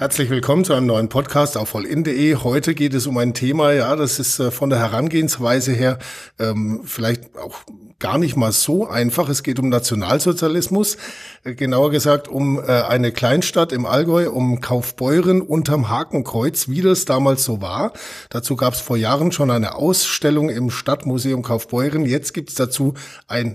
Herzlich willkommen zu einem neuen Podcast auf vollin.de. Heute geht es um ein Thema, ja, das ist äh, von der Herangehensweise her ähm, vielleicht auch gar nicht mal so einfach. Es geht um Nationalsozialismus, äh, genauer gesagt um äh, eine Kleinstadt im Allgäu, um Kaufbeuren unterm Hakenkreuz, wie das damals so war. Dazu gab es vor Jahren schon eine Ausstellung im Stadtmuseum Kaufbeuren. Jetzt gibt es dazu ein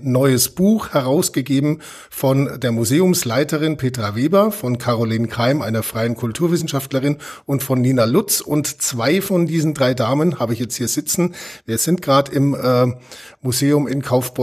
neues Buch herausgegeben von der Museumsleiterin Petra Weber, von Caroline Keim, einer freien Kulturwissenschaftlerin, und von Nina Lutz. Und zwei von diesen drei Damen habe ich jetzt hier sitzen. Wir sind gerade im äh, Museum in Kaufbeuren.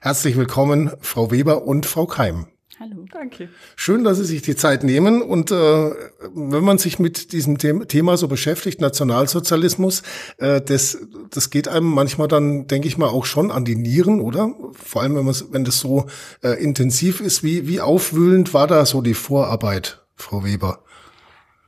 Herzlich willkommen, Frau Weber und Frau Keim. Hallo. Danke. Schön, dass Sie sich die Zeit nehmen. Und äh, wenn man sich mit diesem Thema so beschäftigt, Nationalsozialismus, äh, das, das geht einem manchmal dann, denke ich mal, auch schon an die Nieren, oder? Vor allem, wenn, wenn das so äh, intensiv ist. Wie, wie aufwühlend war da so die Vorarbeit, Frau Weber?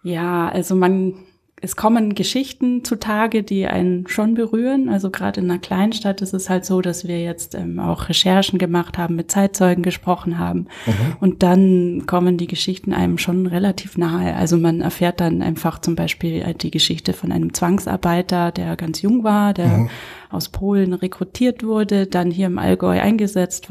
Ja, also man es kommen Geschichten zutage, die einen schon berühren. Also gerade in einer Kleinstadt ist es halt so, dass wir jetzt ähm, auch Recherchen gemacht haben, mit Zeitzeugen gesprochen haben. Mhm. Und dann kommen die Geschichten einem schon relativ nahe. Also man erfährt dann einfach zum Beispiel äh, die Geschichte von einem Zwangsarbeiter, der ganz jung war, der mhm. aus Polen rekrutiert wurde, dann hier im Allgäu eingesetzt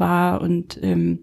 war und ähm,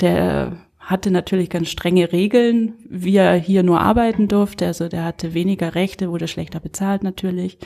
der hatte natürlich ganz strenge Regeln, wie er hier nur arbeiten durfte. Also der hatte weniger Rechte, wurde schlechter bezahlt natürlich.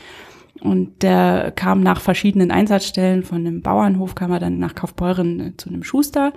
Und der kam nach verschiedenen Einsatzstellen von einem Bauernhof, kam er dann nach Kaufbeuren äh, zu einem Schuster.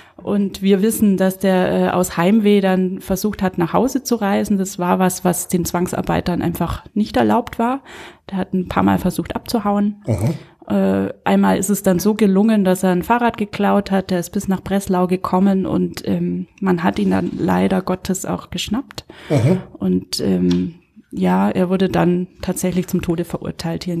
Und wir wissen, dass der äh, aus Heimweh dann versucht hat, nach Hause zu reisen. Das war was, was den Zwangsarbeitern einfach nicht erlaubt war. Der hat ein paar Mal versucht abzuhauen. Mhm. Äh, einmal ist es dann so gelungen, dass er ein Fahrrad geklaut hat, der ist bis nach Breslau gekommen und ähm, man hat ihn dann leider Gottes auch geschnappt. Mhm. Und ähm, ja, er wurde dann tatsächlich zum Tode verurteilt hier in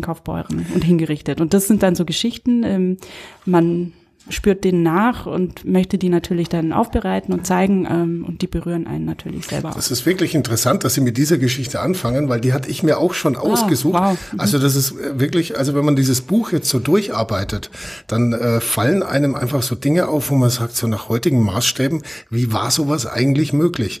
Kaufbeuren und hingerichtet. Und das sind dann so Geschichten. Ähm, man spürt denen nach und möchte die natürlich dann aufbereiten und zeigen ähm, und die berühren einen natürlich selber. Das ist wirklich interessant, dass Sie mit dieser Geschichte anfangen, weil die hatte ich mir auch schon ah, ausgesucht. Wow. Mhm. Also das ist äh, wirklich, also wenn man dieses Buch jetzt so durcharbeitet, dann äh, fallen einem einfach so Dinge auf, wo man sagt, so nach heutigen Maßstäben, wie war sowas eigentlich möglich?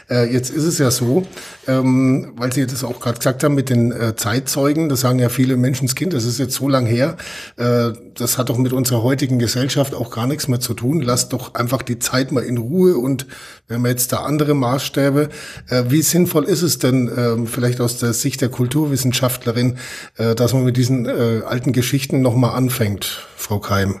Äh, jetzt ist es ja so, ähm, weil Sie das auch gerade gesagt haben mit den äh, Zeitzeugen, das sagen ja viele Menschenskind, das ist jetzt so lang her, äh, das hat doch mit unserer heutigen Gesellschaft Gesellschaft auch gar nichts mehr zu tun. Lasst doch einfach die Zeit mal in Ruhe und wir jetzt da andere Maßstäbe. Äh, wie sinnvoll ist es denn, äh, vielleicht aus der Sicht der Kulturwissenschaftlerin, äh, dass man mit diesen äh, alten Geschichten nochmal anfängt, Frau Keim?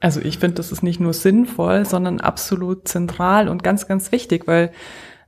Also ich finde, das ist nicht nur sinnvoll, sondern absolut zentral und ganz, ganz wichtig, weil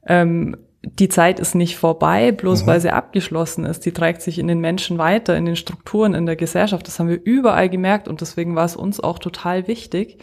ähm, die Zeit ist nicht vorbei, bloß mhm. weil sie abgeschlossen ist. Die trägt sich in den Menschen weiter, in den Strukturen, in der Gesellschaft. Das haben wir überall gemerkt und deswegen war es uns auch total wichtig,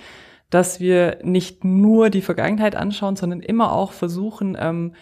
dass wir nicht nur die Vergangenheit anschauen, sondern immer auch versuchen, ähm,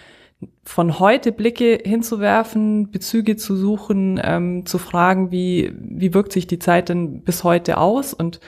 von heute Blicke hinzuwerfen, Bezüge zu suchen, ähm, zu fragen, wie, wie wirkt sich die Zeit denn bis heute aus und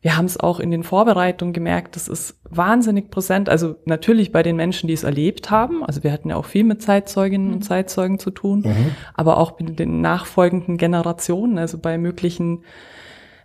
wir haben es auch in den Vorbereitungen gemerkt, das ist wahnsinnig präsent. Also natürlich bei den Menschen, die es erlebt haben. Also wir hatten ja auch viel mit Zeitzeuginnen und mhm. Zeitzeugen zu tun, mhm. aber auch mit den nachfolgenden Generationen, also bei möglichen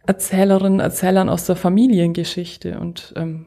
Erzählerinnen, Erzählern aus der Familiengeschichte. Und ähm,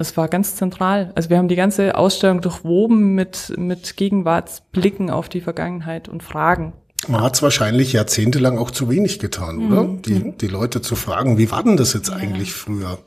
es war ganz zentral. Also wir haben die ganze Ausstellung durchwoben mit, mit Gegenwartsblicken auf die Vergangenheit und Fragen. Man hat es wahrscheinlich jahrzehntelang auch zu wenig getan, mhm. oder? Die, die Leute zu fragen, wie war denn das jetzt eigentlich früher?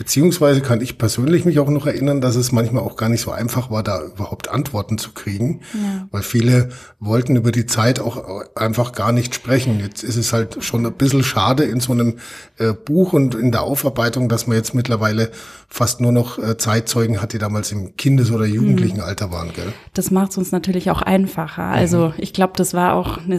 Beziehungsweise kann ich persönlich mich auch noch erinnern, dass es manchmal auch gar nicht so einfach war, da überhaupt Antworten zu kriegen, ja. weil viele wollten über die Zeit auch einfach gar nicht sprechen. Jetzt ist es halt schon ein bisschen schade in so einem äh, Buch und in der Aufarbeitung, dass man jetzt mittlerweile fast nur noch äh, Zeitzeugen hat, die damals im Kindes- oder Jugendlichenalter mhm. waren, gell? Das macht es uns natürlich auch einfacher. Also mhm. ich glaube, das war auch eine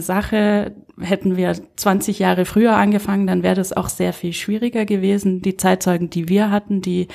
Sache, hätten wir 20 Jahre früher angefangen, dann wäre das auch sehr viel schwieriger gewesen. Die Zeitzeugen, die wir hatten, die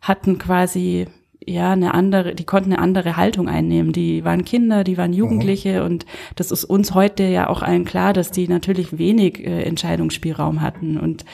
hatten quasi ja eine andere, die konnten eine andere Haltung einnehmen. Die waren Kinder, die waren Jugendliche mhm. und das ist uns heute ja auch allen klar, dass die natürlich wenig äh, Entscheidungsspielraum hatten und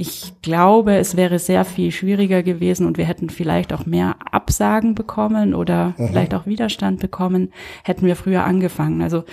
ich glaube, es wäre sehr viel schwieriger gewesen und wir hätten vielleicht auch mehr Absagen bekommen oder mhm. vielleicht auch Widerstand bekommen, hätten wir früher angefangen. Also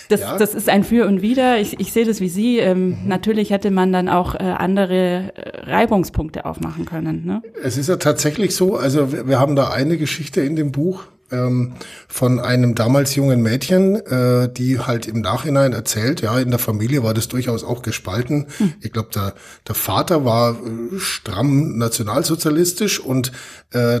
das, ja. das ist ein Für und Wider. Ich, ich sehe das wie Sie. Ähm, mhm. Natürlich hätte man dann auch äh, andere äh, Reibungspunkte aufmachen können. Ne? Es ist ja tatsächlich so, also wir, wir haben da eine Geschichte in dem Buch, ähm, von einem damals jungen Mädchen, äh, die halt im Nachhinein erzählt, ja, in der Familie war das durchaus auch gespalten. Mhm. Ich glaube, der, der Vater war äh, stramm nationalsozialistisch und, äh,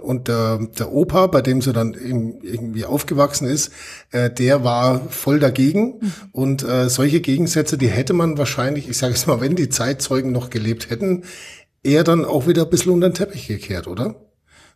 und der, der Opa, bei dem sie dann irgendwie aufgewachsen ist, äh, der war voll dagegen. Mhm. Und äh, solche Gegensätze, die hätte man wahrscheinlich, ich sage es mal, wenn die Zeitzeugen noch gelebt hätten, eher dann auch wieder ein bisschen unter den Teppich gekehrt, oder?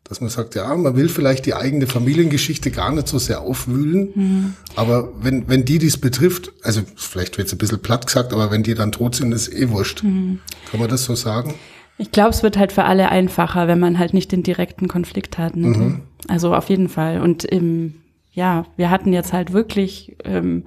Dass man sagt, ja, man will vielleicht die eigene Familiengeschichte gar nicht so sehr aufwühlen, mhm. aber wenn, wenn die dies betrifft, also vielleicht wird es ein bisschen platt gesagt, aber wenn die dann tot sind, ist eh wurscht. Mhm. Kann man das so sagen? Ich glaube, es wird halt für alle einfacher, wenn man halt nicht den direkten Konflikt hat. Ne? Mhm. Also auf jeden Fall. Und im, ja, wir hatten jetzt halt wirklich ähm,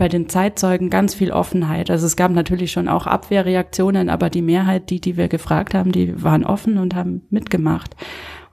bei den Zeitzeugen ganz viel Offenheit. Also es gab natürlich schon auch Abwehrreaktionen, aber die Mehrheit, die, die wir gefragt haben, die waren offen und haben mitgemacht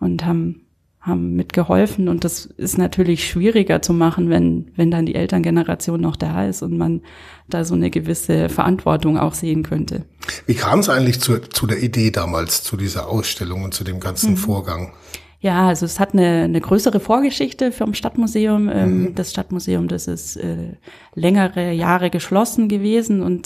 und haben haben mitgeholfen und das ist natürlich schwieriger zu machen, wenn wenn dann die Elterngeneration noch da ist und man da so eine gewisse Verantwortung auch sehen könnte. Wie kam es eigentlich zu, zu der Idee damals, zu dieser Ausstellung und zu dem ganzen mhm. Vorgang? Ja, also es hat eine, eine größere Vorgeschichte vom Stadtmuseum. Ähm, mhm. Das Stadtmuseum, das ist äh, längere Jahre geschlossen gewesen und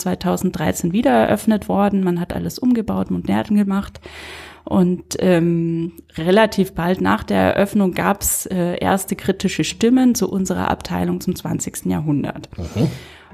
2013 wieder eröffnet worden. Man hat alles umgebaut, modern gemacht. Und ähm, relativ bald nach der Eröffnung gab es äh, erste kritische Stimmen zu unserer Abteilung zum 20. Jahrhundert. Mhm.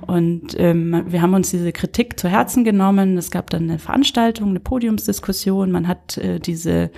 Und ähm, wir haben uns diese Kritik zu Herzen genommen. Es gab dann eine Veranstaltung, eine Podiumsdiskussion. Man hat äh, diese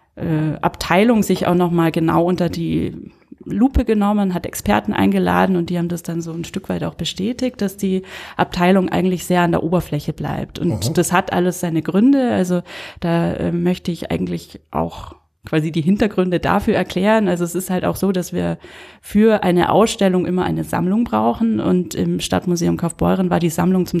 äh, Abteilung sich auch noch mal genau unter die Lupe genommen, hat Experten eingeladen und die haben das dann so ein Stück weit auch bestätigt, dass die Abteilung eigentlich sehr an der Oberfläche bleibt. Und mhm. das hat alles seine Gründe. Also da äh, möchte ich eigentlich auch quasi die Hintergründe dafür erklären. Also es ist halt auch so, dass wir für eine Ausstellung immer eine Sammlung brauchen und im Stadtmuseum Kaufbeuren war die Sammlung zum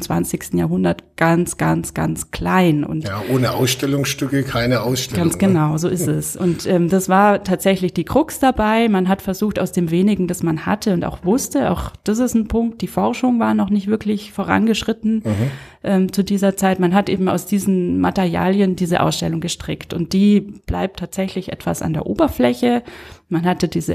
20. Jahrhundert ganz, ganz, ganz klein. Und ja, ohne Ausstellungsstücke keine Ausstellung. Ganz ne? genau, so ist es. Und ähm, das war tatsächlich die Krux dabei. Man hat versucht, aus dem wenigen, das man hatte und auch wusste, auch das ist ein Punkt, die Forschung war noch nicht wirklich vorangeschritten. Mhm ähm, zu dieser Zeit. Man hat eben aus diesen Materialien diese Ausstellung gestrickt und die bleibt tatsächlich etwas an der Oberfläche. Man hatte diese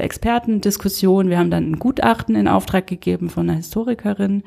Expertendiskussion. Wir haben dann ein Gutachten in Auftrag gegeben von einer Historikerin,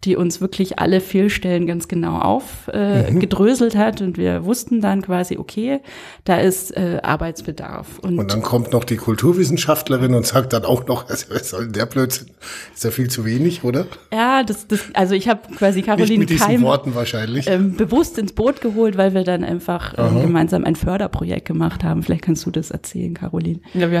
die uns wirklich alle Fehlstellen ganz genau aufgedröselt äh, mhm. hat. Und wir wussten dann quasi, okay, da ist äh, Arbeitsbedarf. Und, und, dann kommt noch die Kulturwissenschaftlerin und sagt dann auch noch, also, was soll denn der Blödsinn? Ist ja viel zu wenig, oder? Ja, das, das also ich habe quasi Caroline Keim wahrscheinlich. Ähm, bewusst ins Boot geholt, weil wir dann einfach ähm, gemeinsam ein Förderprojekt gemacht haben. Vielleicht kannst du das erzählen, Caroline. Ja, wir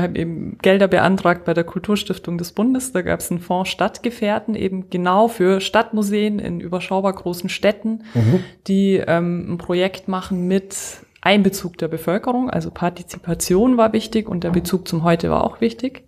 haben eben Gelder beantragt bei der Kulturstiftung des Bundes. Da gab es einen Fonds Stadtgefährten, eben genau für Stadtmuseen in überschaubar großen Städten, mhm. die ähm, ein Projekt machen mit Einbezug der Bevölkerung. Also Partizipation war wichtig und der Bezug zum Heute war auch wichtig.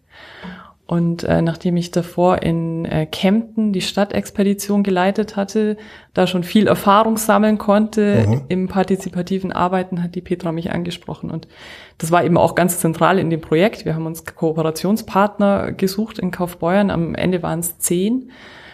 Und äh, nachdem ich davor in äh, Kempten die Stadtexpedition geleitet hatte, da schon viel Erfahrung sammeln konnte mhm. im partizipativen Arbeiten, hat die Petra mich angesprochen. Und das war eben auch ganz zentral in dem Projekt. Wir haben uns Kooperationspartner gesucht in Kaufbeuern. Am Ende waren es zehn.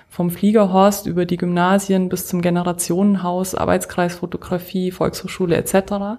Vom Fliegerhorst über die Gymnasien bis zum Generationenhaus, Arbeitskreis Fotografie, Volkshochschule etc.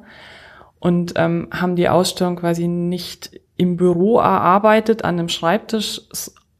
Und ähm, haben die Ausstellung quasi nicht im Büro erarbeitet, an einem Schreibtisch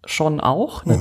schon auch, mhm.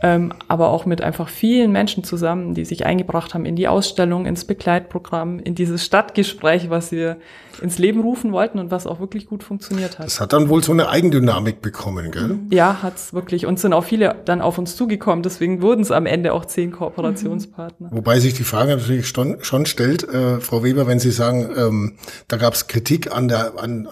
Ähm, aber auch mit einfach vielen Menschen zusammen, die sich eingebracht haben in die Ausstellung, ins Begleitprogramm, in dieses Stadtgespräch, was wir ins Leben rufen wollten und was auch wirklich gut funktioniert hat. Das hat dann wohl so eine Eigendynamik bekommen, gell? Ja, hat's wirklich. Und sind auch viele dann auf uns zugekommen. Deswegen wurden es am Ende auch zehn Kooperationspartner. Mhm. Wobei sich die Frage natürlich schon, schon stellt, äh, Frau Weber, wenn Sie sagen, ähm, da gab es Kritik an der, an,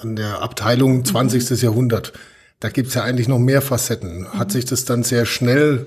an der Abteilung 20. Mhm. Jahrhundert da gibt's ja eigentlich noch mehr Facetten. Hat sich das dann sehr schnell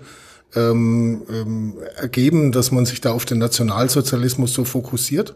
ähm, ähm, ergeben, dass man sich da auf den Nationalsozialismus so fokussiert?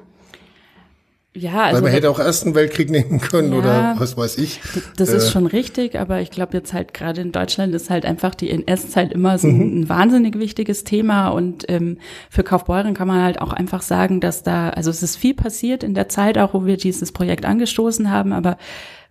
Ja, also Weil man hätte auch Ersten Weltkrieg nehmen können ja, oder was weiß ich. Das ist äh, schon richtig, aber ich glaube jetzt halt gerade in Deutschland ist halt einfach die NS-Zeit immer so ein, mhm. ein, wahnsinnig wichtiges Thema und ähm, für Kaufbeuren kann man halt auch einfach sagen, dass da, also es ist viel passiert in der Zeit auch, wo wir dieses Projekt angestoßen haben, aber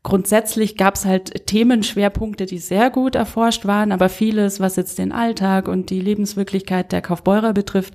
grundsätzlich gab es halt Themenschwerpunkte, die sehr gut erforscht waren, aber vieles, was jetzt den Alltag und die Lebenswirklichkeit der Kaufbeurer betrifft,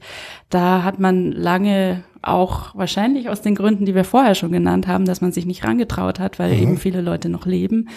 da hat man lange auch wahrscheinlich aus den Gründen, die wir vorher schon genannt haben, dass man sich nicht rangetraut hat, weil mhm. eben viele Leute noch leben.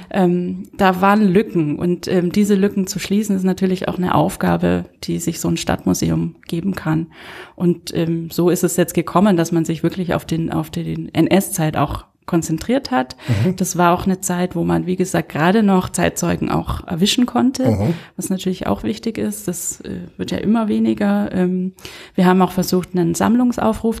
Ähm, da waren Lücken und ähm, diese Lücken zu schließen ist natürlich auch eine Aufgabe, die sich so ein Stadtmuseum geben kann. Und ähm, so ist es jetzt gekommen, dass man sich wirklich auf den auf den NS-Zeit auch konzentriert hat. Mhm. Das war auch eine Zeit, wo man, wie gesagt, gerade noch Zeitzeugen auch erwischen konnte, mhm. was natürlich auch wichtig ist. Das äh, wird ja immer weniger. Ähm, wir haben auch versucht, einen Sammlungsaufruf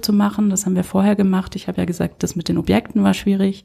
zu machen. Das haben wir vorher gemacht. Ich habe ja gesagt, das mit den Objekten war schwierig.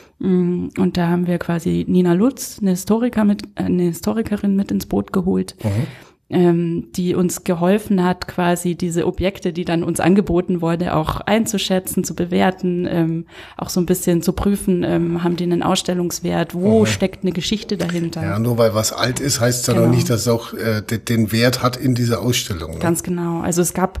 Mm, und da haben wir quasi Nina Lutz, eine Historiker mit, äh, eine Historikerin mit ins Boot geholt. Mhm ähm, die uns geholfen hat, quasi diese Objekte, die dann uns angeboten wurde, auch einzuschätzen, zu bewerten, ähm, auch so ein bisschen zu prüfen, ähm, haben die einen Ausstellungswert, wo mhm. steckt eine Geschichte dahinter. Ja, nur weil was alt ist, heißt es ja genau. noch nicht, dass es auch äh, den Wert hat in dieser Ausstellung. Ne? Ganz genau. Also es gab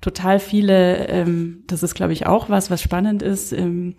total viele, ähm, das ist glaube ich auch was, was spannend ist, ähm,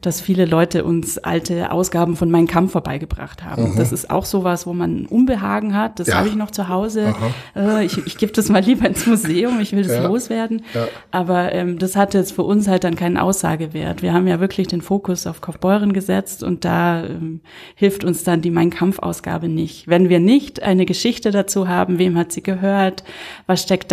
dass viele Leute uns alte Ausgaben von Mein Kampf vorbeigebracht haben. Mhm. Das ist auch sowas, wo man Unbehagen hat. Das ja. habe ich noch zu Hause. Äh, ich ich gebe das mal lieber ins Museum, ich will das ja. loswerden. Ja. Aber ähm, das hatte jetzt für uns halt dann keinen Aussagewert. Wir haben ja wirklich den Fokus auf Kaufbeuren gesetzt und da ähm, hilft uns dann die Mein Kampf-Ausgabe nicht. Wenn wir nicht eine Geschichte dazu haben, wem hat sie gehört, was steckt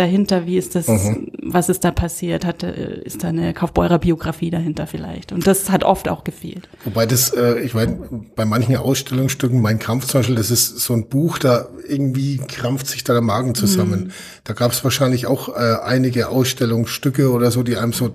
dahinter, wie ist das, mhm. was ist da passiert, hat, äh, ist da eine Kaufbeurer Biografie dahinter vielleicht. Und das hat oft oft auch gefehlt. Wobei das, äh, ich meine, bei manchen Ausstellungsstücken, mein Kampf zum Beispiel, das ist so ein Buch, da irgendwie krampft sich da der Magen zusammen. Mhm. Da gab es wahrscheinlich auch äh, einige Ausstellungsstücke oder so, die einem so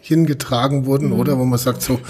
hingetragen wurden, mhm. oder wo man sagt so,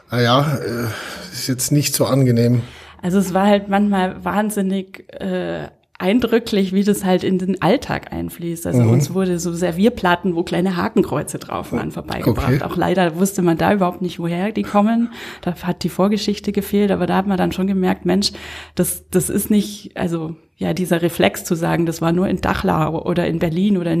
naja, äh, ist jetzt nicht so angenehm. Also es war halt manchmal wahnsinnig äh, eindrücklich, wie das halt in den Alltag einfließt. Also mhm. uns wurde so Servierplatten, wo kleine Hakenkreuze drauf waren, vorbeigebracht. Okay. Auch leider wusste man da überhaupt nicht, woher die kommen. Da hat die Vorgeschichte gefehlt, aber da hat man dann schon gemerkt, Mensch, das, das ist nicht, also ja, dieser Reflex zu sagen, das war nur in Dachlau oder in Berlin oder in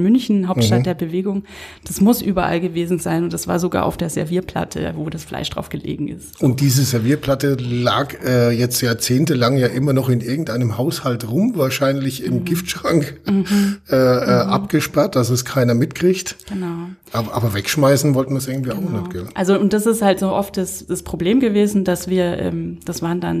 München, Hauptstadt mhm. der Bewegung, das muss überall gewesen sein und das war sogar auf der Servierplatte, wo das Fleisch drauf gelegen ist. Und diese Servierplatte lag äh, jetzt jahrzehntelang ja immer noch in irgendeinem Haushalt rum, wahrscheinlich im mhm. Giftschrank mhm. Äh, äh, mhm. abgesperrt, dass es keiner mitkriegt. Genau. Aber, aber wegschmeißen wollten wir es irgendwie genau. auch nicht. Gell? Also und das ist halt so oft das, das Problem gewesen, dass wir, ähm, das waren dann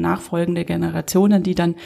nachfolgende Generationen, die dann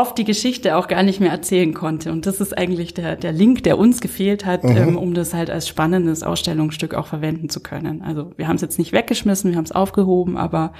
oft die Geschichte auch gar nicht mehr erzählen konnte. Und das ist eigentlich der, der Link, der uns gefehlt hat, mhm. ähm, um das halt als spannendes Ausstellungsstück auch verwenden zu können. Also wir haben es jetzt nicht weggeschmissen, wir haben es aufgehoben, aber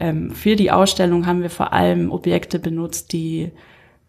ähm, für die Ausstellung haben wir vor allem Objekte benutzt, die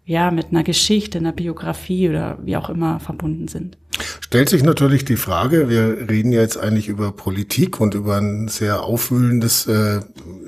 ja mit einer Geschichte, einer Biografie oder wie auch immer verbunden sind. Stellt sich natürlich die Frage, wir reden ja jetzt eigentlich über Politik und über ein sehr aufwühlendes, äh,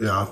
ja,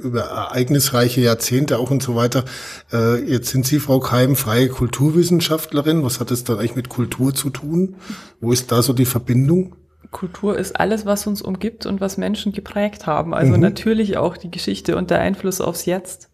über ereignisreiche Jahrzehnte auch und so weiter. Äh, jetzt sind Sie, Frau Keim, freie Kulturwissenschaftlerin. Was hat es dann eigentlich mit Kultur zu tun? Wo ist da so die Verbindung? Kultur ist alles, was uns umgibt und was Menschen geprägt haben. Also mhm. natürlich auch die Geschichte und der Einfluss aufs Jetzt.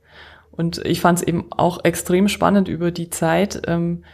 Und ich fand es eben auch extrem spannend über die Zeit. Ähm,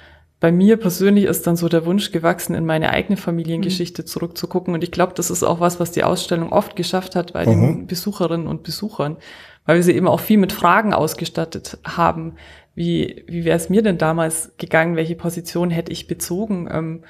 bei mir persönlich ist dann so der Wunsch gewachsen, in meine eigene Familiengeschichte mhm. zurückzugucken. Und ich glaube, das ist auch was, was die Ausstellung oft geschafft hat bei mhm. den Besucherinnen und Besuchern, weil wir sie eben auch viel mit Fragen ausgestattet haben. Wie, wie wäre es mir denn damals gegangen? Welche Position hätte ich bezogen? Ähm,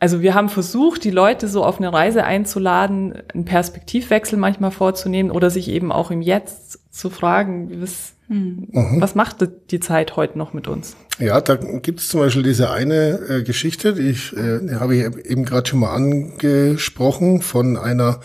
also wir haben versucht, die Leute so auf eine Reise einzuladen, einen Perspektivwechsel manchmal vorzunehmen oder sich eben auch im Jetzt zu fragen, was, mhm. was macht die Zeit heute noch mit uns? Ja, da gibt es zum Beispiel diese eine äh, Geschichte, die ich äh, habe ich eben gerade schon mal angesprochen von einer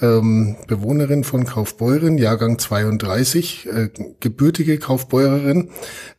ähm, Bewohnerin von Kaufbeuren, Jahrgang 32, äh, gebürtige Kaufbeurerin.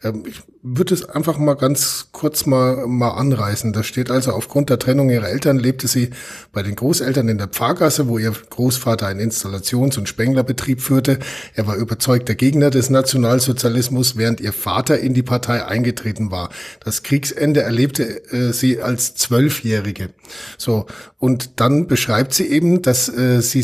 Ähm, ich würde es einfach mal ganz kurz mal, mal anreißen. Da steht also, aufgrund der Trennung ihrer Eltern lebte sie bei den Großeltern in der Pfarrgasse, wo ihr Großvater einen Installations- und Spenglerbetrieb führte. Er war überzeugter Gegner des Nationalsozialismus, während ihr Vater in die Partei eingetreten war. Das Kriegsende erlebte äh, sie als Zwölfjährige. So. Und dann beschreibt sie eben, dass äh, sie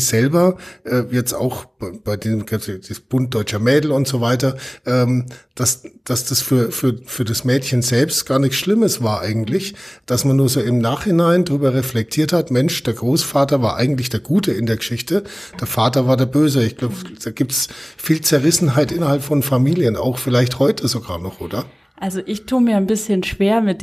selber äh, jetzt auch bei, bei dem das Bund deutscher Mädel und so weiter, ähm, dass, dass das für, für für, für das Mädchen selbst gar nichts Schlimmes war eigentlich, dass man nur so im Nachhinein drüber reflektiert hat, Mensch, der Großvater war eigentlich der Gute in der Geschichte, der Vater war der Böse. Ich glaube, da gibt's viel Zerrissenheit innerhalb von Familien, auch vielleicht heute sogar noch, oder? Also ich tue mir ein bisschen schwer mit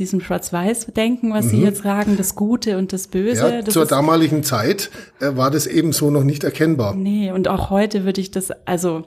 diesem Schwarz-Weiß-Denken, was mhm. Sie jetzt sagen, das Gute und das Böse. Ja, das zur damaligen Zeit äh, war das eben so noch nicht erkennbar. Nee, und auch heute würde ich das, also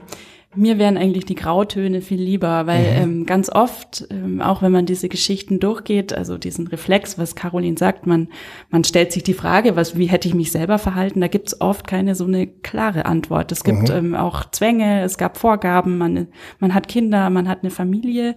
mir wären eigentlich die Grautöne viel lieber, weil mhm. ähm, ganz oft, ähm, auch wenn man diese Geschichten durchgeht, also diesen Reflex, was Caroline sagt, man, man stellt sich die Frage, was, wie hätte ich mich selber verhalten, da gibt's oft keine so eine klare Antwort. Es gibt mhm. ähm, auch Zwänge, es gab Vorgaben, man, man hat Kinder, man hat eine Familie.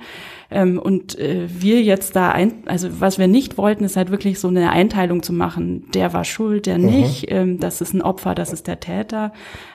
Ähm, und äh, wir jetzt da ein, also was wir nicht wollten, ist halt wirklich so eine Einteilung zu machen. Der war schuld, der mhm. nicht, ähm, das ist ein Opfer, das ist der Täter.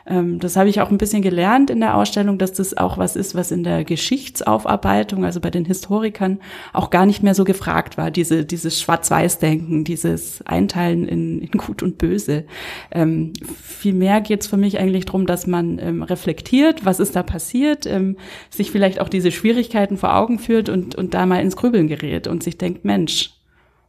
Ähm, das habe ich auch ein bisschen gelernt in der Ausstellung, dass das auch was ist, was in der Geschichtsaufarbeitung, also bei den Historikern, auch gar nicht mehr so gefragt war. Diese, dieses Schwarz-Weiß-Denken, dieses Einteilen in, in Gut und Böse. Ähm, Vielmehr geht es für mich eigentlich darum, dass man ähm, reflektiert, was ist da passiert, ähm, sich vielleicht auch diese Schwierigkeiten vor Augen führt und, und da mal ins Grübeln gerät und sich denkt, Mensch,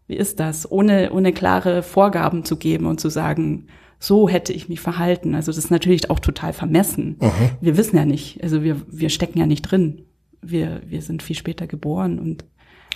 wie ist das? Ohne, ohne klare Vorgaben zu geben und zu sagen, so hätte ich mich verhalten. Also das ist natürlich auch total vermessen. Mhm. Wir wissen ja nicht, also wir, wir stecken ja nicht drin. Wir, wir sind viel später geboren und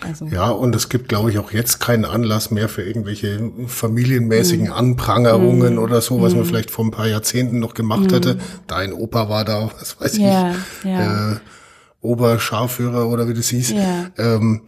also. Ja, und es gibt, glaube ich, auch jetzt keinen Anlass mehr für irgendwelche familienmäßigen mhm. Anprangerungen mm. oder so, was mm. man vielleicht vor ein paar Jahrzehnten noch gemacht mm. hätte. Dein Opa war da, was weiß ja, ich, ja. Äh, Oberscharführer oder wie das hieß. Ja. Ähm,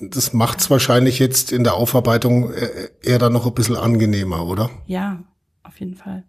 das macht's wahrscheinlich jetzt in der Aufarbeitung äh, eher dann noch ein bisschen angenehmer, oder? Ja, auf jeden Fall.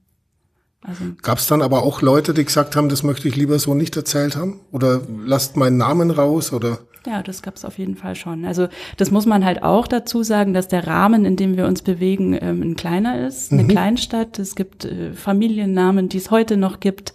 Also Gab es dann aber auch Leute, die gesagt haben, das möchte ich lieber so nicht erzählt haben? Oder lasst meinen Namen raus? Oder? Ja, das gab es auf jeden Fall schon. Also das muss man halt auch dazu sagen, dass der Rahmen, in dem wir uns bewegen, ähm, ein kleiner ist, eine mhm. Kleinstadt. Es gibt äh, Familiennamen, die es heute noch gibt.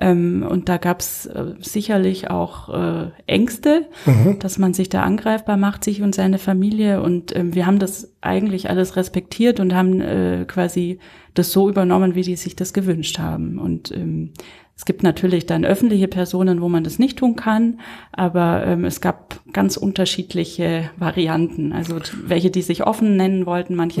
Ähm, und da gab es äh, sicherlich auch äh, Ängste, mhm. dass man sich da angreifbar macht, sich und seine Familie. Und ähm, wir haben das eigentlich alles respektiert und haben äh, quasi das so übernommen, wie die sich das gewünscht haben. Und ähm, es gibt natürlich dann öffentliche Personen, wo man das nicht tun kann, aber ähm, es gab ganz unterschiedliche Varianten. Also welche, die sich offen nennen wollten, manche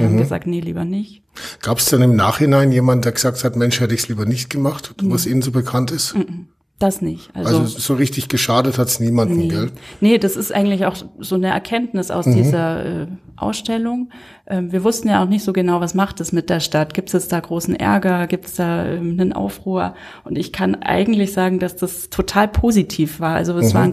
mhm. haben gesagt, nee, lieber nicht. Gab es dann im Nachhinein jemand, der gesagt hat, Mensch, hätte ich es lieber nicht gemacht, mhm. was Ihnen so bekannt ist? Mhm. Das nicht. Also, also so richtig geschadet hat's niemandem, nee. gell? Nee, das ist eigentlich auch so eine Erkenntnis aus mhm. dieser äh, Ausstellung. Ähm, wir wussten ja auch nicht so genau, was macht es mit der Stadt. Gibt es da großen Ärger? Gibt es da ähm, einen Aufruhr? Und ich kann eigentlich sagen, dass das total positiv war. Also es mhm. war ein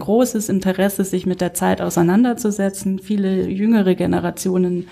großes Interesse, sich mit der Zeit auseinanderzusetzen. Viele jüngere Generationen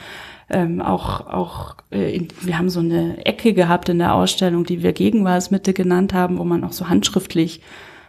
ähm, auch, auch äh, in, wir haben so eine Ecke gehabt in der Ausstellung, die wir Gegenwartsmitte genannt haben, wo man auch so handschriftlich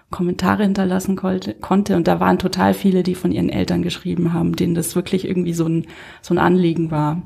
Kommentare hinterlassen konnte. Und da waren total viele, die von ihren Eltern geschrieben haben, denen das wirklich irgendwie so ein, so ein Anliegen war,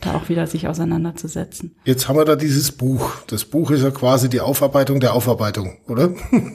da auch wieder sich auseinanderzusetzen. Jetzt haben wir da dieses Buch. Das Buch ist ja quasi die Aufarbeitung der Aufarbeitung, oder?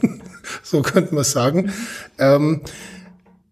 so könnte man sagen. Ähm,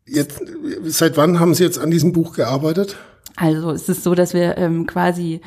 jetzt, seit wann haben Sie jetzt an diesem Buch gearbeitet? Also es ist so, dass wir ähm, quasi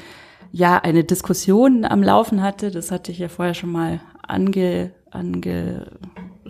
ja eine Diskussion am Laufen hatte. Das hatte ich ja vorher schon mal ange, ange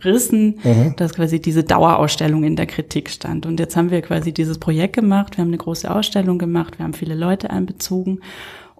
rissen, mhm. dass quasi diese Dauerausstellung in der Kritik stand. Und jetzt haben wir quasi dieses Projekt gemacht, wir haben eine große Ausstellung gemacht, wir haben viele Leute einbezogen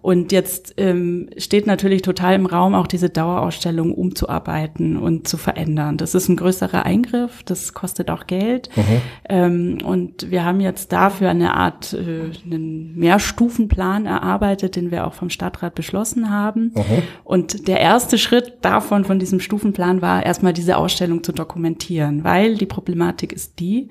und jetzt ähm, steht natürlich total im Raum, auch diese Dauerausstellung umzuarbeiten und zu verändern. Das ist ein größerer Eingriff, das kostet auch Geld. Mhm. Ähm, und wir haben jetzt dafür eine Art, äh, einen Mehrstufenplan erarbeitet, den wir auch vom Stadtrat beschlossen haben. Mhm. Und der erste Schritt davon, von diesem Stufenplan, war erstmal diese Ausstellung zu dokumentieren, weil die Problematik ist die,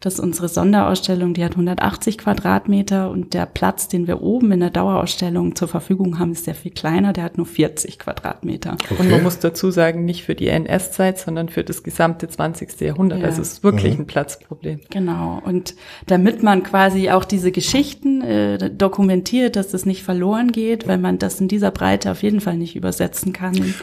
dass unsere Sonderausstellung, die hat 180 Quadratmeter und der Platz, den wir oben in der Dauerausstellung zur zur Verfügung haben, ist sehr viel kleiner. Der hat nur 40 Quadratmeter. Okay. Und man muss dazu sagen, nicht für die NS-Zeit, sondern für das gesamte 20. Jahrhundert. Ja. Also es ist wirklich mhm. ein Platzproblem. Genau. Und damit man quasi auch diese Geschichten äh, dokumentiert, dass das nicht verloren geht, weil man das in dieser Breite auf jeden Fall nicht übersetzen kann.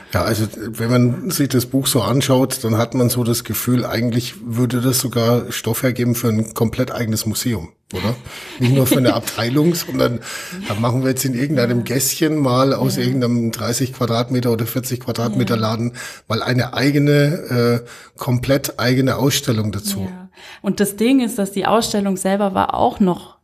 Ja, also wenn man sich das Buch so anschaut, dann hat man so das Gefühl, eigentlich würde das sogar Stoff hergeben für ein komplett eigenes Museum oder? Nicht nur für eine Abteilung, sondern da machen wir jetzt in irgendeinem Gässchen mal aus ja. irgendeinem 30 Quadratmeter oder 40 Quadratmeter ja. Laden mal eine eigene, äh, komplett eigene Ausstellung dazu. Ja. Und das Ding ist, dass die Ausstellung selber war auch noch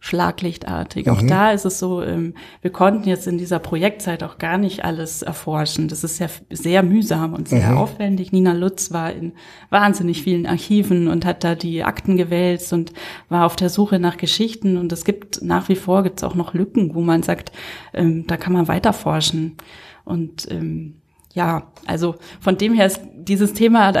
schlaglichtartig. Mhm. Auch da ist es so, ähm, wir konnten jetzt in dieser Projektzeit auch gar nicht alles erforschen. Das ist ja sehr mühsam und sehr mhm. aufwendig. Nina Lutz war in wahnsinnig vielen Archiven und hat da die Akten gewälzt und war auf der Suche nach Geschichten. Und es gibt nach wie vor gibt es auch noch Lücken, wo man sagt, ähm, da kann man weiter forschen. Und ähm, ja, also von dem her ist dieses Thema, da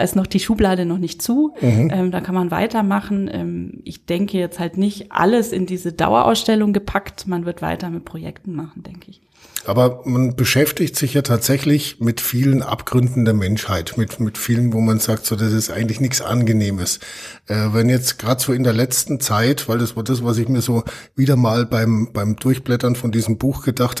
ist noch die Schublade noch nicht zu. Mhm. Ähm, da kann man weitermachen. Ähm, ich denke jetzt halt nicht alles in diese Dauerausstellung gepackt. Man wird weiter mit Projekten machen, denke ich. Aber man beschäftigt sich ja tatsächlich mit vielen Abgründen der Menschheit, mit, mit vielen, wo man sagt, so, das ist eigentlich nichts Angenehmes. Äh, wenn jetzt gerade so in der letzten Zeit, weil das war das, was ich mir so wieder mal beim, beim Durchblättern von diesem Buch gedacht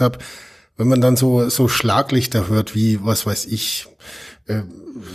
habe, wenn man dann so, so Schlaglichter hört, wie, was weiß ich, äh,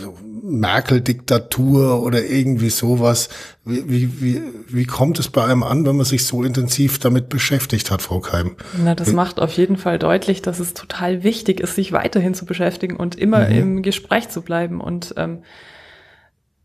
so Merkel-Diktatur oder irgendwie sowas. Wie, wie, wie, wie kommt es bei einem an, wenn man sich so intensiv damit beschäftigt hat, Frau Keim? Na, das macht auf jeden Fall deutlich, dass es total wichtig ist, sich weiterhin zu beschäftigen und immer mhm. im Gespräch zu bleiben und ähm,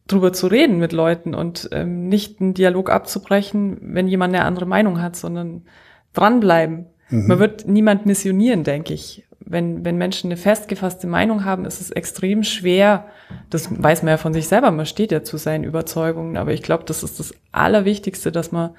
drüber zu reden mit Leuten und ähm, nicht einen Dialog abzubrechen, wenn jemand eine andere Meinung hat, sondern dranbleiben Mhm. Man wird niemand missionieren, denke ich. Wenn, wenn Menschen eine festgefasste Meinung haben, ist es extrem schwer, das weiß man ja von sich selber, man steht ja zu seinen Überzeugungen, aber ich glaube, das ist das Allerwichtigste, dass man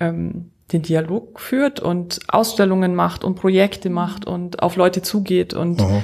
ähm, den Dialog führt und Ausstellungen macht und Projekte macht und auf Leute zugeht und Aha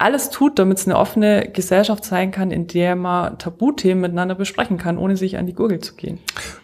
alles tut, damit es eine offene Gesellschaft sein kann, in der man Tabuthemen miteinander besprechen kann, ohne sich an die Gurgel zu gehen.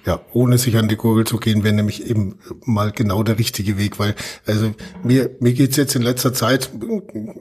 Ja, ohne sich an die Gurgel zu gehen, wäre nämlich eben mal genau der richtige Weg, weil also mir mir geht's jetzt in letzter Zeit,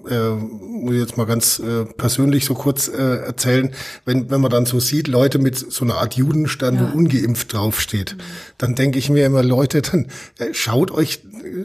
äh, muss ich jetzt mal ganz äh, persönlich so kurz äh, erzählen, wenn wenn man dann so sieht, Leute mit so einer Art Judenstern, ja. wo ungeimpft draufsteht, mhm. dann denke ich mir immer, Leute, dann äh, schaut euch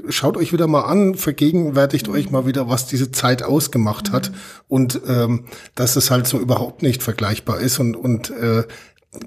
schaut euch wieder mal an, vergegenwärtigt mhm. euch mal wieder, was diese Zeit ausgemacht hat hat und ähm, dass es halt so überhaupt nicht vergleichbar ist und, und äh,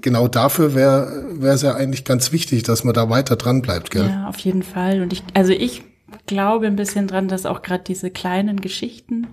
genau dafür wäre wäre es ja eigentlich ganz wichtig, dass man da weiter dran bleibt, gell? Ja, auf jeden Fall. Und ich, also ich glaube ein bisschen dran, dass auch gerade diese kleinen Geschichten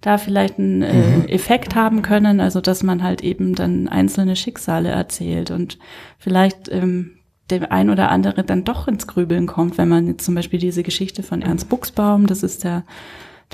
da vielleicht einen äh, mhm. Effekt haben können, also dass man halt eben dann einzelne Schicksale erzählt und vielleicht ähm, der ein oder andere dann doch ins Grübeln kommt, wenn man jetzt zum Beispiel diese Geschichte von Ernst Buchsbaum, das ist der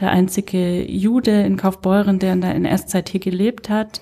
der einzige Jude in Kaufbeuren, der in der NS-Zeit hier gelebt hat.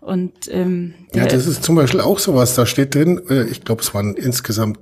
Und ähm, ja, das ist zum Beispiel auch sowas. Da steht drin, äh, ich glaube, es waren insgesamt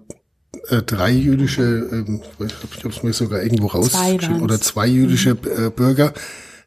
äh, drei jüdische, ähm, ich habe es mir sogar irgendwo rausgeschrieben, oder zwei jüdische mhm. äh, Bürger,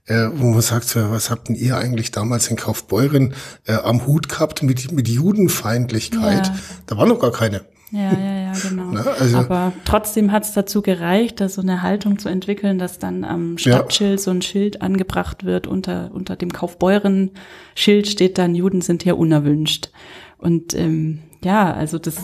äh, wo man sagt, was habt denn ihr eigentlich damals in Kaufbeuren äh, am Hut gehabt mit, mit Judenfeindlichkeit? Ja. Da war noch gar keine. Ja, ja, ja, genau. Na, also, Aber trotzdem hat es dazu gereicht, da so eine Haltung zu entwickeln, dass dann am Stadtschild ja. so ein Schild angebracht wird. Unter, unter dem Kaufbeuren-Schild steht dann, Juden sind hier unerwünscht. Und ähm, ja, also das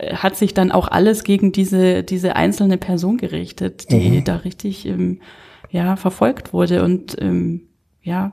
hat sich dann auch alles gegen diese, diese einzelne Person gerichtet, die mhm. da richtig ähm, ja, verfolgt wurde. Und ähm, ja,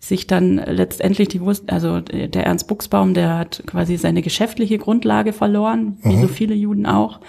sich dann letztendlich die Wurst, also der Ernst Buchsbaum, der hat quasi seine geschäftliche Grundlage verloren, wie mhm. so viele Juden auch.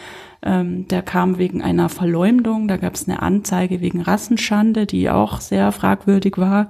Ähm, der kam wegen einer Verleumdung, da gab es eine Anzeige wegen Rassenschande, die auch sehr fragwürdig war.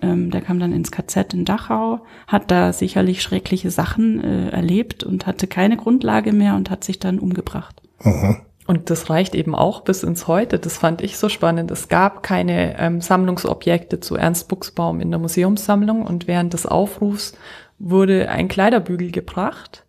Ähm, der kam dann ins KZ in Dachau, hat da sicherlich schreckliche Sachen äh, erlebt und hatte keine Grundlage mehr und hat sich dann umgebracht. Mhm. Und das reicht eben auch bis ins Heute. Das fand ich so spannend. Es gab keine ähm, Sammlungsobjekte zu Ernst Buchsbaum in der Museumssammlung und während des Aufrufs wurde ein Kleiderbügel gebracht.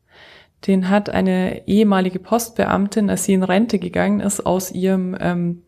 Den hat eine ehemalige Postbeamtin, als sie in Rente gegangen ist, aus ihrem ähm,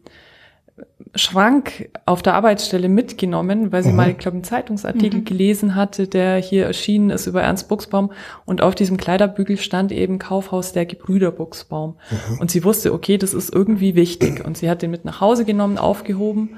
Schrank auf der Arbeitsstelle mitgenommen, weil sie mhm. mal, ich glaube, einen Zeitungsartikel mhm. gelesen hatte, der hier erschienen ist über Ernst Buchsbaum. Und auf diesem Kleiderbügel stand eben Kaufhaus der Gebrüder Buchsbaum. Mhm. Und sie wusste, okay, das ist irgendwie wichtig. Und sie hat den mit nach Hause genommen, aufgehoben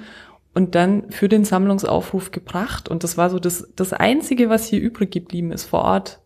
und dann für den Sammlungsaufruf gebracht. Und das war so das, das Einzige, was hier übrig geblieben ist vor Ort.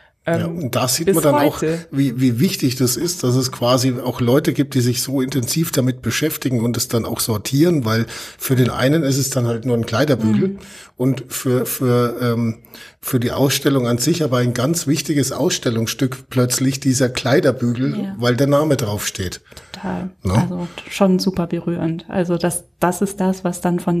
Ähm, ja, und da sieht man dann heute. auch, wie, wie wichtig das ist, dass es quasi auch Leute gibt, die sich so intensiv damit beschäftigen und es dann auch sortieren, weil für den einen ist es dann halt nur ein Kleiderbügel mhm. und für, für, ähm, für die Ausstellung an sich aber ein ganz wichtiges Ausstellungsstück plötzlich dieser Kleiderbügel, ja. weil der Name draufsteht. Total. total. No? Also schon super berührend. Also das, das ist das, was dann von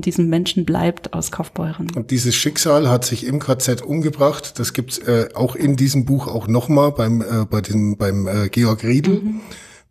diesem Menschen bleibt aus Kaufbeuren. Und dieses Schicksal hat sich im KZ umgebracht. Das gibt's äh, auch in diesem Buch auch nochmal beim äh, bei diesem beim äh, Georg Riedel, mhm.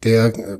der äh,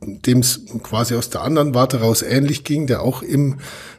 dem es quasi aus der anderen Warte raus ähnlich ging, der auch im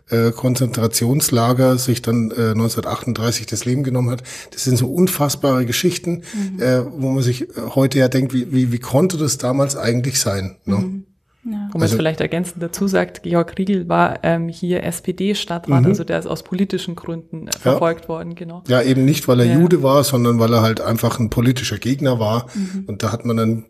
äh, Konzentrationslager sich dann äh, 1938 das Leben genommen hat. Das sind so unfassbare Geschichten, mhm. äh, wo man sich heute ja denkt, wie, wie, wie konnte das damals eigentlich sein? Ne? Mhm. Ja. Also, vielleicht ergänzend dazu sagt, Georg Riegel war ähm, hier SPD-Stadtrat, mhm. also der ist aus politischen Gründen äh, verfolgt ja. worden, genau. Ja, eben nicht, weil er ja. Jude war, sondern weil er halt einfach ein politischer Gegner war. Mhm. Und da hat man einen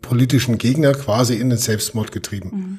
politischen Gegner quasi in den Selbstmord getrieben. Mhm.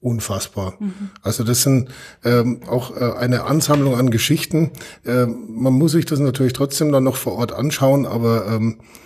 Unfassbar. Mhm. Also das sind ähm, auch äh, eine Ansammlung an Geschichten. Äh, man muss sich das natürlich trotzdem dann noch vor Ort anschauen, aber ähm, äh,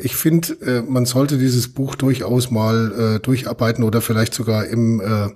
ich finde, äh, man sollte dieses Buch durchaus mal äh, durcharbeiten oder vielleicht sogar im, äh,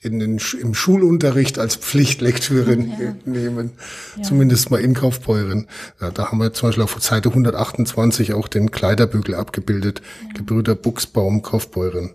in den, im Schulunterricht als Pflichtlektüre ja. nehmen. Ja. Zumindest mal in Kaufbeuren. Ja, da haben wir zum Beispiel auf Seite 128 auch den Kleiderbügel abgebildet. Ja. Gebrüder Buchsbaum, Kaufbeuren.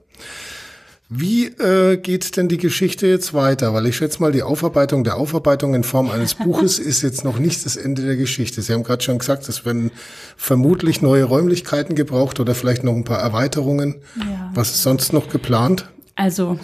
Wie äh, geht denn die Geschichte jetzt weiter? Weil ich schätze mal, die Aufarbeitung der Aufarbeitung in Form eines Buches ist jetzt noch nicht das Ende der Geschichte. Sie haben gerade schon gesagt, es werden vermutlich neue Räumlichkeiten gebraucht oder vielleicht noch ein paar Erweiterungen. Ja. Was ist sonst noch geplant? Also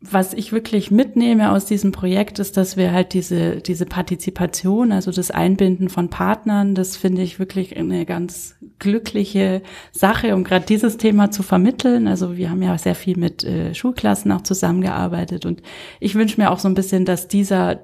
was ich wirklich mitnehme aus diesem Projekt ist, dass wir halt diese, diese Partizipation, also das Einbinden von Partnern, das finde ich wirklich eine ganz glückliche Sache, um gerade dieses Thema zu vermitteln. Also wir haben ja sehr viel mit äh, Schulklassen auch zusammengearbeitet und ich wünsche mir auch so ein bisschen, dass dieser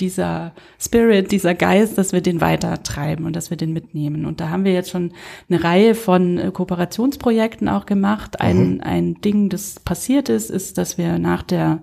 dieser Spirit, dieser Geist, dass wir den weiter treiben und dass wir den mitnehmen. Und da haben wir jetzt schon eine Reihe von äh, Kooperationsprojekten auch gemacht. Ein, mhm. ein Ding, das passiert ist, ist, dass wir nach der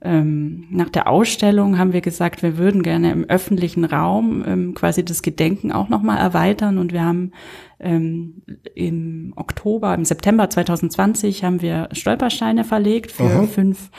ähm, nach der Ausstellung haben wir gesagt, wir würden gerne im öffentlichen Raum ähm, quasi das Gedenken auch nochmal erweitern und wir haben ähm, im Oktober, im September 2020 haben wir Stolpersteine verlegt für Aha. fünf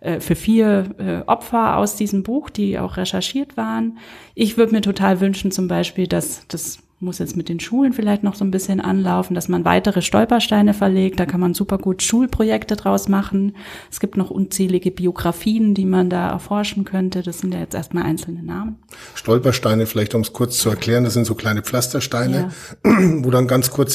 äh, für vier äh, Opfer aus diesem Buch, die auch recherchiert waren. Ich würde mir total wünschen, zum Beispiel, dass das muss jetzt mit den Schulen vielleicht noch so ein bisschen anlaufen, dass man weitere Stolpersteine verlegt. Da kann man super gut Schulprojekte draus machen. Es gibt noch unzählige Biografien, die man da erforschen könnte. Das sind ja jetzt erstmal einzelne Namen. Stolpersteine, vielleicht um es kurz zu erklären, das sind so kleine Pflastersteine, ja. wo dann ganz kurz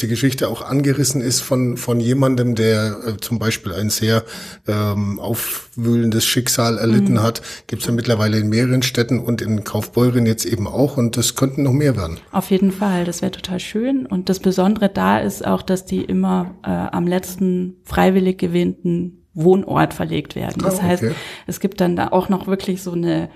die Geschichte auch angerissen ist von, von jemandem, der äh, zum Beispiel ein sehr ähm, aufwühlendes Schicksal erlitten mhm. hat. Gibt es ja mittlerweile in mehreren Städten und in Kaufbeuren jetzt eben auch. Und das könnten noch mehr werden. Auf jeden Fall. Fall. Das wäre total schön. Und das Besondere da ist auch, dass die immer äh, am letzten freiwillig gewählten Wohnort verlegt werden. Das oh, okay. heißt, es gibt dann da auch noch wirklich so eine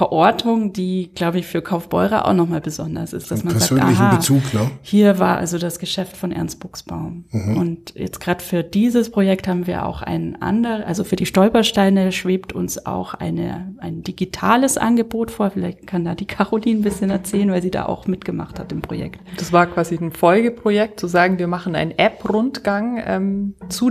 Verortung, die, glaube ich, für Kaufbeurer auch nochmal besonders ist, dass man sagt, aha, Bezug, ne? hier war also das Geschäft von Ernst Buchsbaum. Mhm. Und jetzt gerade für dieses Projekt haben wir auch ein anderes, also für die Stolpersteine schwebt uns auch eine, ein digitales Angebot vor. Vielleicht kann da die Caroline ein bisschen erzählen, weil sie da auch mitgemacht hat im Projekt. Das war quasi ein Folgeprojekt, zu sagen, wir machen einen App-Rundgang ähm, zu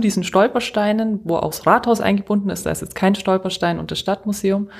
diesen Stolpersteinen, wo auch das Rathaus eingebunden ist. Da ist jetzt kein Stolperstein und das Stadtmuseum.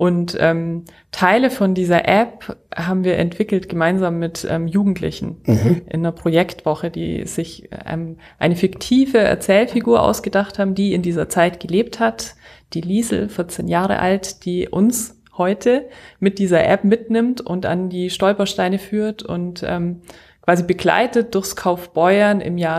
Und ähm, Teile von dieser App haben wir entwickelt gemeinsam mit ähm, Jugendlichen mhm. in einer Projektwoche, die sich ähm, eine fiktive Erzählfigur ausgedacht haben, die in dieser Zeit gelebt hat. Die Liesel, 14 Jahre alt, die uns heute mit dieser App mitnimmt und an die Stolpersteine führt und ähm, quasi begleitet durchs Kaufbeuern im Jahr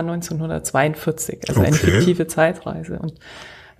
1942. Also okay. eine fiktive Zeitreise. Und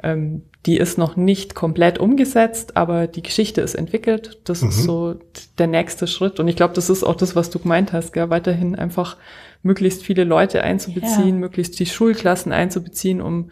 ähm, die ist noch nicht komplett umgesetzt, aber die Geschichte ist entwickelt. Das mhm. ist so der nächste Schritt. Und ich glaube, das ist auch das, was du gemeint hast, gell? weiterhin einfach möglichst viele Leute einzubeziehen, ja. möglichst die Schulklassen einzubeziehen, um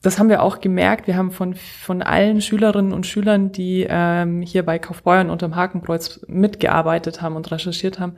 das haben wir auch gemerkt. Wir haben von, von allen Schülerinnen und Schülern, die ähm, hier bei Kaufbeuern unterm Hakenkreuz mitgearbeitet haben und recherchiert haben,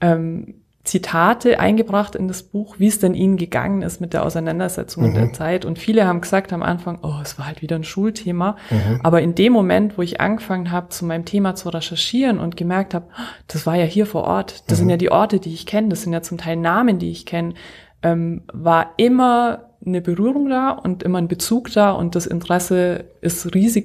ähm, Zitate eingebracht in das Buch, wie es denn ihnen gegangen ist mit der Auseinandersetzung mhm. in der. Zeit. Und viele haben gesagt am Anfang, oh, es war halt wieder ein Schulthema. Mhm. Aber in dem Moment, wo ich angefangen habe, zu meinem Thema zu recherchieren und gemerkt habe, das war ja hier vor Ort, das mhm. sind ja die Orte, die ich kenne, das sind ja zum Teil Namen, die ich kenne, ähm, war immer eine Berührung da und immer ein Bezug da und das Interesse ist riesig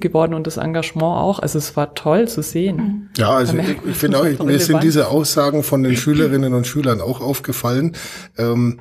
geworden und das Engagement auch. Also es war toll zu sehen. Mhm. Ja, also ich, ich finde auch, mir sind diese Aussagen von den Schülerinnen und Schülern auch aufgefallen. Ähm,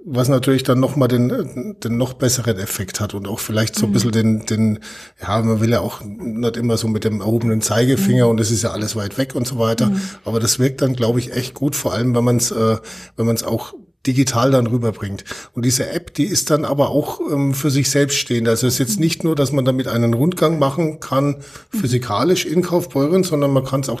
was natürlich dann nochmal den, den noch besseren Effekt hat und auch vielleicht so ein mhm. bisschen den, den, ja, man will ja auch nicht immer so mit dem erhobenen Zeigefinger mhm. und es ist ja alles weit weg und so weiter. Aber das wirkt dann, glaube ich, echt gut, vor allem wenn man es, äh, wenn man es auch digital dann rüberbringt. Und diese App, die ist dann aber auch ähm, für sich selbst stehend. Also es ist jetzt nicht nur, dass man damit einen Rundgang machen kann, physikalisch in Kaufbeuren, sondern man kann es auch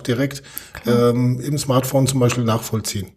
direkt ähm, im Smartphone zum Beispiel nachvollziehen.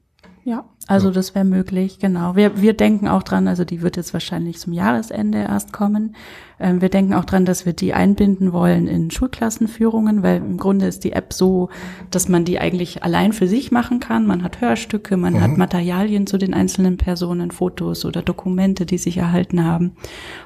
Ja, also ja. das wäre möglich, genau. Wir, wir denken auch dran, also die wird jetzt wahrscheinlich zum Jahresende erst kommen. Ähm, wir denken auch dran, dass wir die einbinden wollen in Schulklassenführungen, weil im Grunde ist die App so, dass man die eigentlich allein für sich machen kann. Man hat Hörstücke, man mhm. hat Materialien zu den einzelnen Personen, Fotos oder Dokumente, die sich erhalten haben.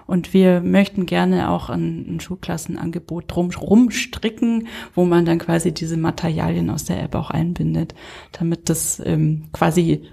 Und wir möchten gerne auch ein, ein Schulklassenangebot drum rumstricken, wo man dann quasi diese Materialien aus der App auch einbindet, damit das ähm, quasi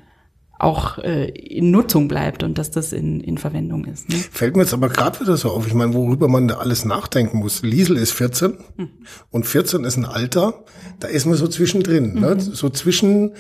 auch äh, in Nutzung bleibt und dass das in, in Verwendung ist. Ne? Fällt mir jetzt aber gerade wieder so auf, ich meine, worüber man da alles nachdenken muss. Liesel ist 14 mhm. und 14 ist ein Alter, da ist man so zwischendrin, ne? mhm. ne? so zwischen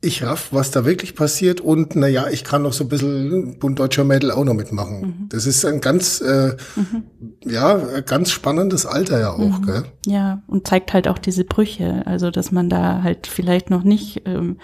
ich raff, was da wirklich passiert und na ja, ich kann noch so ein bisschen Bund Deutscher Mädel auch noch mitmachen. Mhm. Das ist ein ganz, äh, mhm. ja, ganz spannendes Alter ja auch. Mhm. Gell? Ja, und zeigt halt auch diese Brüche, also dass man da halt vielleicht noch nicht ähm,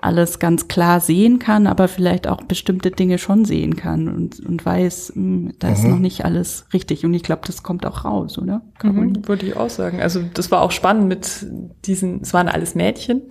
alles ganz klar sehen kann, aber vielleicht auch bestimmte Dinge schon sehen kann und, und weiß, mh, hm, da ist mhm. noch nicht alles richtig. Und ich glaube, das kommt auch raus, oder? Mhm, würde ich auch sagen. Also das war auch spannend mit diesen, es waren alles Mädchen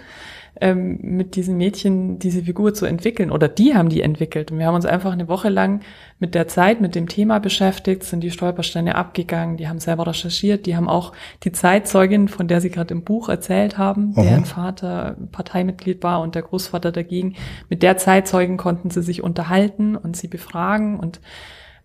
ähm, mit diesen Mädchen diese Figur zu entwickeln oder die haben die entwickelt. Und wir haben uns einfach eine Woche lang mit der Zeit, mit dem Thema beschäftigt, sind die Stolpersteine abgegangen, die haben selber recherchiert, die haben auch die Zeitzeugin, von der sie gerade im Buch erzählt haben, mhm. deren Vater Parteimitglied war und der Großvater dagegen, mit der Zeitzeugin konnten sie sich unterhalten und sie befragen und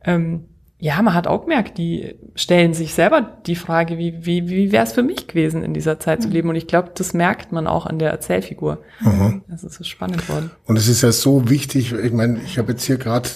ähm, ja, man hat auch gemerkt, die stellen sich selber die Frage, wie, wie, wie wäre es für mich gewesen, in dieser Zeit mhm. zu leben? Und ich glaube, das merkt man auch an der Erzählfigur. Mhm. Das ist so spannend worden. Und es ist ja so wichtig, ich meine, ich habe jetzt hier gerade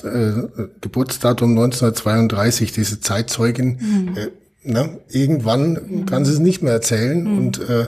äh, Geburtsdatum 1932, diese Zeitzeugin, mhm. äh, Ne? Irgendwann mhm. kann sie es nicht mehr erzählen mhm. und äh,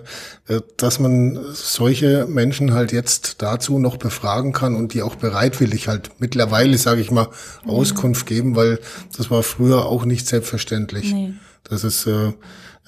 äh, dass man solche Menschen halt jetzt dazu noch befragen kann und die auch bereitwillig halt mittlerweile, sage ich mal, mhm. Auskunft geben, weil das war früher auch nicht selbstverständlich. Nee. Das ist äh,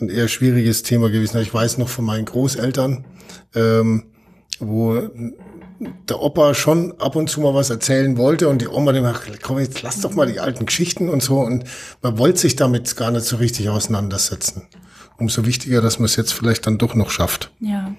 ein eher schwieriges Thema gewesen. Ich weiß noch von meinen Großeltern, ähm, wo der Opa schon ab und zu mal was erzählen wollte und die Oma dann komm jetzt lass doch mal die alten Geschichten und so und man wollte sich damit gar nicht so richtig auseinandersetzen. Umso wichtiger, dass man es jetzt vielleicht dann doch noch schafft. Ja.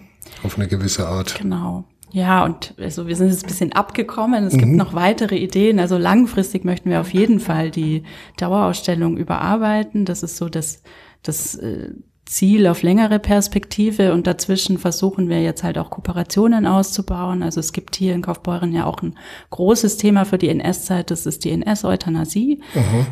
Auf eine gewisse Art. Genau. Ja, und also wir sind jetzt ein bisschen abgekommen. Es mhm. gibt noch weitere Ideen. Also langfristig möchten wir auf jeden Fall die Dauerausstellung überarbeiten. Das ist so das, das äh, Ziel auf längere Perspektive und dazwischen versuchen wir jetzt halt auch Kooperationen auszubauen. Also es gibt hier in Kaufbeuren ja auch ein großes Thema für die NS-Zeit, das ist die NS-Euthanasie,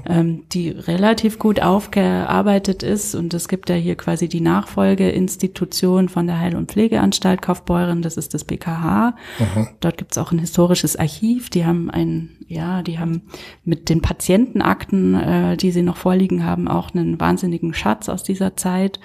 ähm, die relativ gut aufgearbeitet ist und es gibt ja hier quasi die Nachfolgeinstitution von der Heil- und Pflegeanstalt Kaufbeuren, das ist das BKH. Mhm. Dort gibt es auch ein historisches Archiv, die haben ein ja, die haben mit den Patientenakten, äh, die sie noch vorliegen haben, auch einen wahnsinnigen Schatz aus dieser Zeit.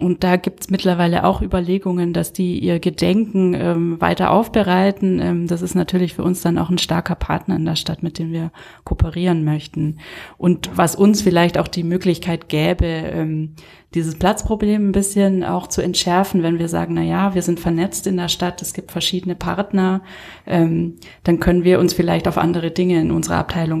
Und da gibt's mittlerweile auch Überlegungen, dass die ihr Gedenken ähm, weiter aufbereiten. Ähm, das ist natürlich für uns dann auch ein starker Partner in der Stadt, mit dem wir kooperieren möchten. Und was uns vielleicht auch die Möglichkeit gäbe, ähm, dieses Platzproblem ein bisschen auch zu entschärfen, wenn wir sagen, na ja, wir sind vernetzt in der Stadt, es gibt verschiedene Partner, ähm, dann können wir uns vielleicht auf andere Dinge in unserer Abteilung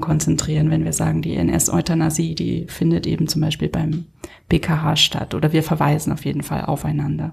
konzentrieren, wenn wir sagen, die NS-Euthanasie, die findet eben zum Beispiel beim BKH statt oder wir verweisen auf jeden Fall aufeinander.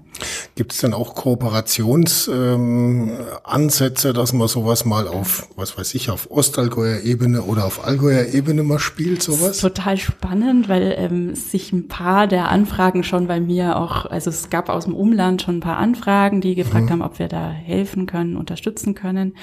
Gibt es denn auch Kooperationsansätze, ähm, dass man sowas mal auf, was weiß ich, auf Ostallgäuer Ebene oder auf Allgäuer Ebene mal spielt, sowas? total spannend, weil ähm, sich ein paar der Anfragen Anfragen schon bei mir auch, also es gab aus dem Umland schon ein paar Anfragen, die gefragt mhm. haben, ob wir da helfen können, unterstützen können.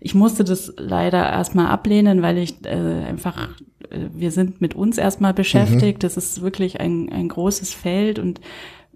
Ich musste das leider erstmal ablehnen, weil ich äh, einfach, äh, wir sind mit uns erstmal beschäftigt. Mhm. Das ist wirklich ein, ein großes Feld und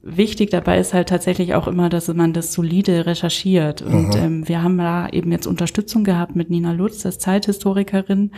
wichtig dabei ist halt tatsächlich auch immer, dass man das solide recherchiert. Und ähm, wir haben da eben jetzt Unterstützung gehabt mit Nina Lutz, als Zeithistorikerin.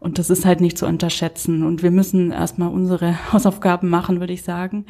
Und das ist halt nicht zu unterschätzen. Und wir müssen erstmal unsere Hausaufgaben machen, würde ich sagen.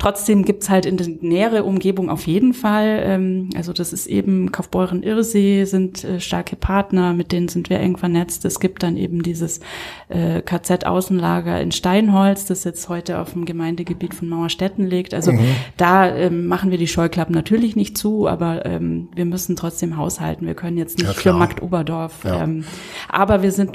Trotzdem gibt's halt in der nähere Umgebung auf jeden Fall. Ähm, also das ist eben Kaufbeuren Irrsee sind äh, starke Partner, mit denen sind wir eng vernetzt. Es gibt dann eben dieses äh, KZ-Außenlager in Steinholz, das jetzt heute auf dem Gemeindegebiet von Mauerstetten liegt. Also mhm. da ähm, machen wir die Scheuklappen natürlich nicht zu, aber ähm, wir müssen trotzdem haushalten. Wir können jetzt nicht ja, für Markt Oberdorf. Ja. Ähm, aber wir sind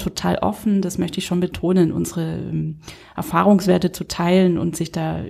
total offen, das möchte ich schon betonen, unsere ähm, Erfahrungswerte zu teilen und sich da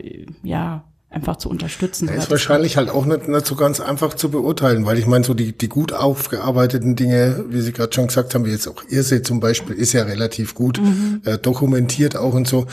ja einfach zu unterstützen. Das ist wahrscheinlich halt auch nicht, nicht so ganz einfach zu beurteilen, weil ich meine, so die, die gut aufgearbeiteten Dinge, wie Sie gerade schon gesagt haben, wie jetzt auch Irrsee zum Beispiel, ist ja relativ gut mhm. äh, dokumentiert auch und so.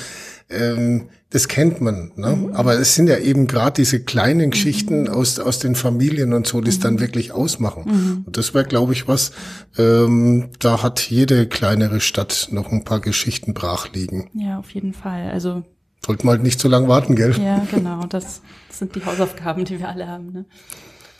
Ähm, das kennt man. Ne? Mhm. Aber es sind ja eben gerade diese kleinen Geschichten mhm. aus, aus den Familien und so, die es dann mhm. wirklich ausmachen. Mhm. Und das wäre, glaube ich, was, ähm, da hat jede kleinere Stadt noch ein paar Geschichten brach liegen. Ja, auf jeden Fall. Also Sollten wir halt nicht zu lange warten, gell? Ja, genau. Das sind die Hausaufgaben, die wir alle haben. Ne?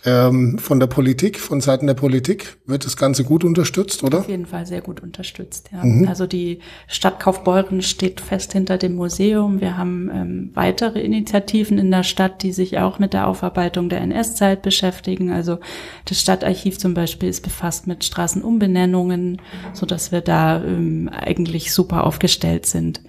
Ähm, von der Politik, von Seiten der Politik wird das Ganze gut unterstützt, oder? Auf jeden Fall sehr gut unterstützt, ja. Mhm. Also die Stadt Kaufbeuren steht fest hinter dem Museum. Wir haben ähm, weitere Initiativen in der Stadt, die sich auch mit der Aufarbeitung der NS-Zeit beschäftigen. Also das Stadtarchiv zum Beispiel ist befasst mit Straßenumbenennungen, so dass wir da ähm, eigentlich super aufgestellt sind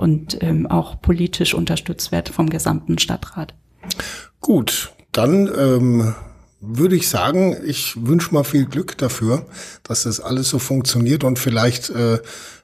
und ähm, auch politisch unterstützt wird vom gesamten Stadtrat. Gut, dann ähm, würde ich sagen, ich wünsche mal viel Glück dafür, dass das alles so funktioniert und vielleicht äh,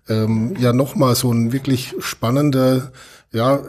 ähm, ja nochmal so ein wirklich spannender ja,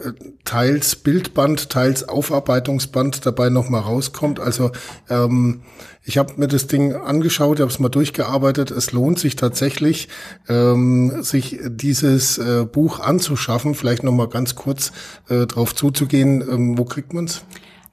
teils Bildband, teils Aufarbeitungsband dabei nochmal rauskommt. Also ähm, ich habe mir das Ding angeschaut, ich habe es mal durchgearbeitet. Es lohnt sich tatsächlich, ähm, sich dieses äh, Buch anzuschaffen. Vielleicht nochmal ganz kurz äh, drauf zuzugehen. Ähm, wo kriegt man's?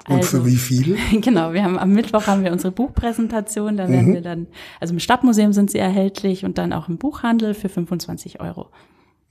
Und also, für wie viel? Genau, wir haben am Mittwoch haben wir unsere Buchpräsentation, da werden mhm. wir dann, also im Stadtmuseum sind sie erhältlich und dann auch im Buchhandel für 25 Euro.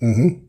Mhm.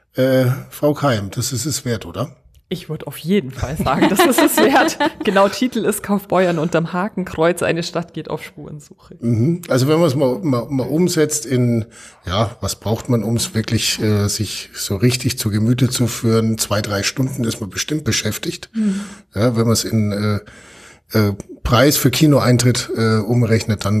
Äh, Frau Keim, das ist es wert, oder? Ich würde auf jeden Fall sagen, das ist es wert. genau, Titel ist Kaufbeuern unterm Hakenkreuz, eine Stadt geht auf Spurensuche. Mhm. Also wenn man es mal, mal, mal umsetzt in, ja, was braucht man, um es wirklich äh, sich so richtig zu Gemüte zu führen? Zwei, drei Stunden ist man bestimmt beschäftigt. Mhm. Ja, wenn man es in äh, äh, Preis für Kinoeintritt äh, umrechnet, dann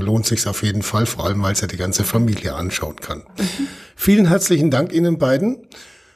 lohnt sich auf jeden Fall, vor allem weil es ja die ganze Familie anschauen kann. Mhm. Vielen herzlichen Dank Ihnen beiden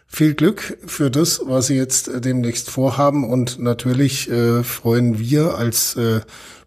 viel Glück für das, was Sie jetzt äh, demnächst vorhaben. Und natürlich äh, freuen wir als äh,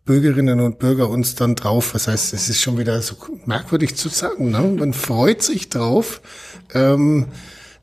Bürgerinnen und Bürger uns dann drauf. Das heißt, es ist schon wieder so merkwürdig zu sagen. Ne? Man freut sich drauf, ähm,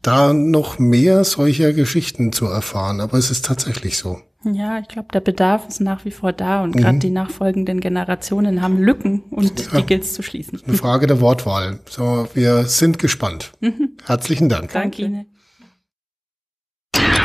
da noch mehr solcher Geschichten zu erfahren. Aber es ist tatsächlich so. Ja, ich glaube, der Bedarf ist nach wie vor da und gerade mhm. die nachfolgenden Generationen haben Lücken und ja, die gilt es zu schließen. Eine Frage der Wortwahl. So, wir sind gespannt. Mhm. Herzlichen Dank. Danke Ihnen.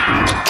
Thank you.